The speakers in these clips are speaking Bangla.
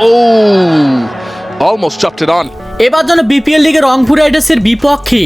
Oh, almost chopped it on. এবার যেন বিপিএল লিগে রংপুর রাইডার্সের বিপক্ষে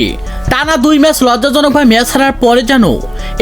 টানা দুই ম্যাচ লজ্জাজনকভাবে ম্যাচ হারার পরে যেন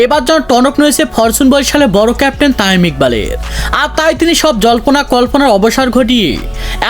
এবার যেন টনক নয়েছে ফরচুন বরিশালের বড় ক্যাপ্টেন তামিম ইকবালের আর তাই তিনি সব জল্পনা কল্পনার অবসর ঘটিয়ে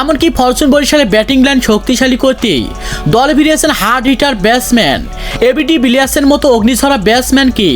এমনকি ফরচুন বরিশালে ব্যাটিং লাইন শক্তিশালী করতেই দলে ফিরিয়েছেন হার্ড হিটার ব্যাটসম্যান। এবিডি বিলিয়াসের মতো অগ্নিঝরা ব্যাটসম্যানকে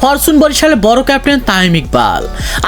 ফরচুন বরিশালের বড় ক্যাপ্টেন তামিম ইকবাল।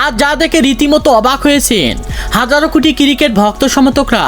আর যা দেখে রীতিমতো অবাক হয়েছেন হাজারো কোটি ক্রিকেট ভক্ত সমর্থকরা।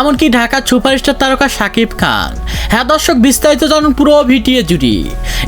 এমনকি ঢাকার সুপারস্টার তারকা শাকিব খান। হ্যাঁ দর্শক, বিস্তারিত জানুন পুরো ভিটিএ জুড়ি।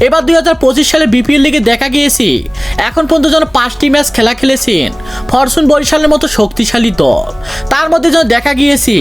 এবার দুই হাজার পঁচিশ সালে বিপিএল লিগে দেখা গিয়েছে, এখন পর্যন্ত যেন পাঁচটি ম্যাচ খেলা খেলেছেন ফরচুন বরিশালের মতো শক্তিশালী দল। তার মধ্যে যেন দেখা গিয়েছে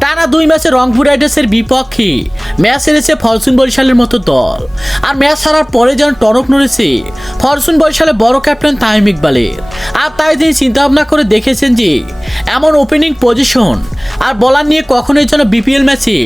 টানা দুই ম্যাচে রংপুর রাইডার্সের বিপক্ষে। ম্যাচ হেরেছে ফরচুন বরিশালের মতো দল। আর ম্যাচ হারার পরে যেন টনক নড়েছে, ফরচুন বরিশালের বড় ক্যাপ্টেন তাহিম ইকবালের। আর তাই তিনি চিন্তা ভাবনা করে দেখেছেন যে, এমন ওপেনিং পজিশন আর বলার নিয়ে কখনোই যেন বিপিএল ম্যাচে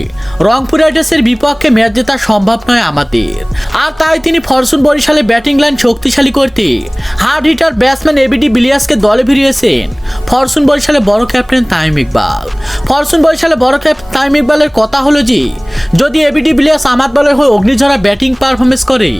রংপুর রাইডার্সের বিপক্ষে ম্যাচ জেতা সম্ভব নয় আমাদের। আর তাই তিনি ফরচুন বরিশালে ব্যাটিং লাইন শক্তিশালী করতে হার্ড হিটার ব্যাটসম্যান এবিডি বিলিয়াসকে দলে ফিরিয়েছেন ফরচুন বরিশালে বড় ক্যাপ্টেন তামিম ইকবাল। ফরচুন বরিশালে বড় ক্যাপ্টেন তামিম ইকবালের কথা হলো যে, যদি এবিডি বিলিয়াস আমার দলের হয়ে অগ্নিঝরা ব্যাটিং পারফরমেন্স করে,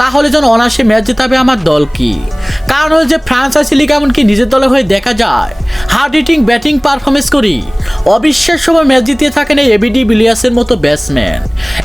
তাহলে যেন অনায়াসে ম্যাচ জেতাবে আমার দল কি? কারণ হল যে ফ্রান্সাইসি লিগ এমনকি নিজের দলে হয়ে দেখা যায়, হার্ড হিটিং ব্যাটিং পারফরমেন্স করি অবিশ্বাস্যভাবে ম্যাচ জিতিয়ে থাকেন এই এবিডি বিলিয়াসের মতো ব্যাটসম্যান।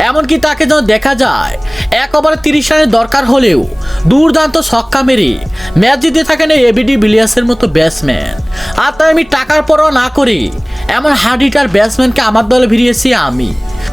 এমনকি তাকে যেন দেখা যায়, এক ওভারে তিরিশ রানের দরকার হলেও দুর্দান্ত ছক্কা মেরে ম্যাচ জিতে থাকেন এই এবিডি বিলিয়াসের মতো ব্যাটসম্যান। আর তাই আমি টাকার পরোয়া না করে এমন হাডিটার ব্যাটসম্যানকে আমার দলে ভিড়িয়েছি আমি।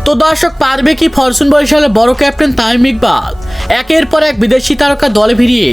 তো দর্শক, পারবে কি ফরচুন বরিশালের বড় ক্যাপ্টেন তামিম ইকবাল? একের পর এক বিদেশি তারকা দলে ভিড়িয়ে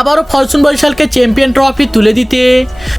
আবারও ফরচুন বরিশালকে চ্যাম্পিয়ন ট্রফি তুলে দিতে।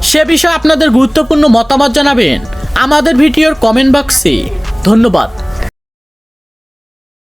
সে বিষয়ে আপনাদের গুরুত্বপূর্ণ মতামত জানাবেন আমাদের ভিডিওর কমেন্ট বক্সে। ধন্যবাদ।